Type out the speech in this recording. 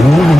Ooh.